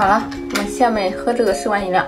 好了，我们下面喝这个试管饮料。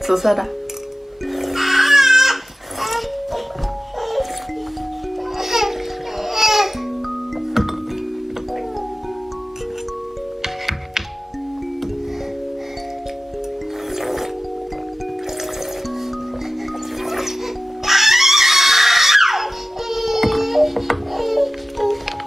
紫色的。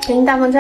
给你大风车。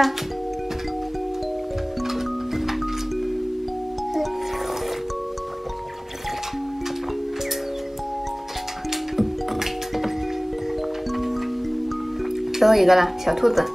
最后一个了，小兔子。